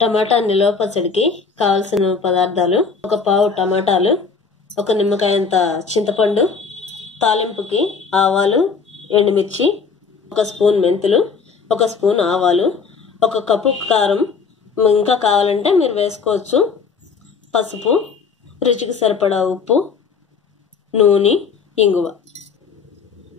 టమాటా నిలవ పచ్చడికి కావలసిన పదార్థాలు ఒక పావు టమాటాలు ఒక నిమ్మకాయంత చింతపండు తాలింపుకి ఆవాలు ఎండుమిర్చి ఒక స్పూన్ మెంతులు ఒక స్పూన్ ఆవాలు ఒక కప్పు కారం. ఇంకా కావాలంటే మీరు వేసుకోవచ్చు పసుపు రుచికి సరిపడా ఉప్పు నూనె ఇంగువ.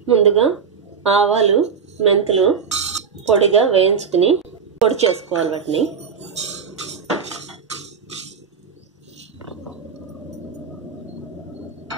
ముందుగా ఆవాలు మెంతులు పొడిగా వేయించుకుని పొడి చేసుకోవాలి వాటిని.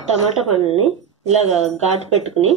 టమాటా పండుని ఇలాగ ఘాటు పెట్టుకుని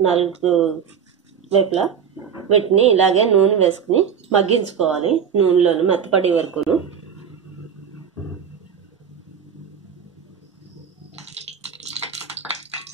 నాలుగు వైపులా వీటిని ఇలాగే నూనె వేసుకుని మగ్గించుకోవాలి. నూనెలోను మెత్తపడే వరకును.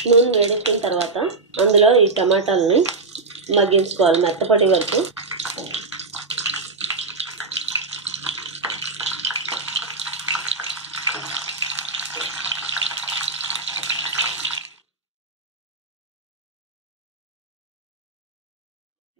నూనె వేడెక్కిన తర్వాత అందులో ఈ టమాటాలని మగ్గించుకోవాలి మెత్తపడే వరకు.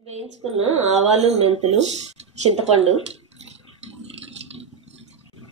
వేయించుకున్న ఆవాలు మెంతులు చింతపండు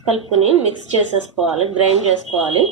కలుపుకొని మిక్స్ చేసేసుకోవాలి గ్రైండ్ చేసుకోవాలి.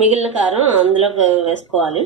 మిగిలిన కారం అందులో వేసుకోవాలి.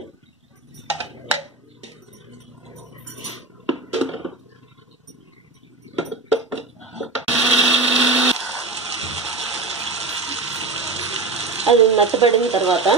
అది మెత్తపడిన తర్వాత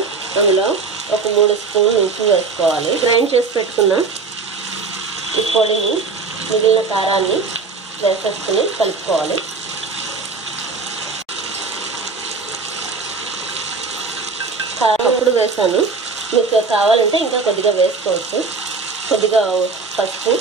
అందులో ఒక మూడు స్పూన్లు ఉప్పు వేసుకోవాలి. గ్రైండ్ చేసి పెట్టుకున్న ఈ పొడిని మిగిలిన కారాన్ని వేసేసుకుని కలుపుకోవాలి. కారం అప్పుడు వేసాను. మీకు కావాలంటే ఇంకా కొద్దిగా వేసుకోవచ్చు. కొద్దిగా పసుపు.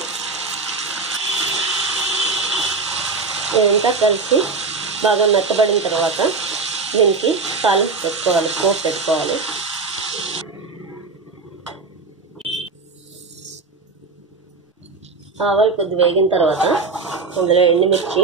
ఇదంతా కలిసి బాగా మెత్తబడిన తర్వాత దీనికి తాలింపు పెట్టుకోవాలి. పోపు పెట్టుకోవాలి. ఆవాలు కొద్ది వేగిన తర్వాత అందులో ఎండుమిర్చి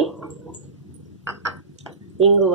ఇంగువ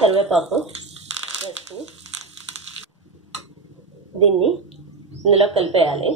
కరివేపాకు వేసుకుని దీన్ని ఇందులో కలిపేయాలి.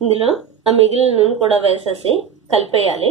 ఇందులో ఆ మిగిలిన నూనె కూడా వేసేసి కలిపేయాలి.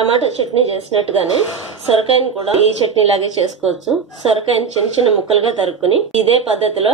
టమాటా చట్నీ చేసినట్టుగానే సొరకాయని కూడా ఈ చట్నీ లాగే చేసుకోవచ్చు. సొరకాయని చిన్న చిన్న ముక్కలుగా తరుక్కుని ఇదే పద్ధతిలో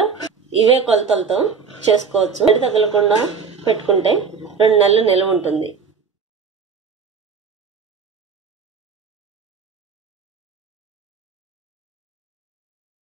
ఇవే కొలతలతో చేసుకోవచ్చు. వేడి తగలకుండా పెట్టుకుంటే రెండు నెలలు నిల్వ ఉంటుంది.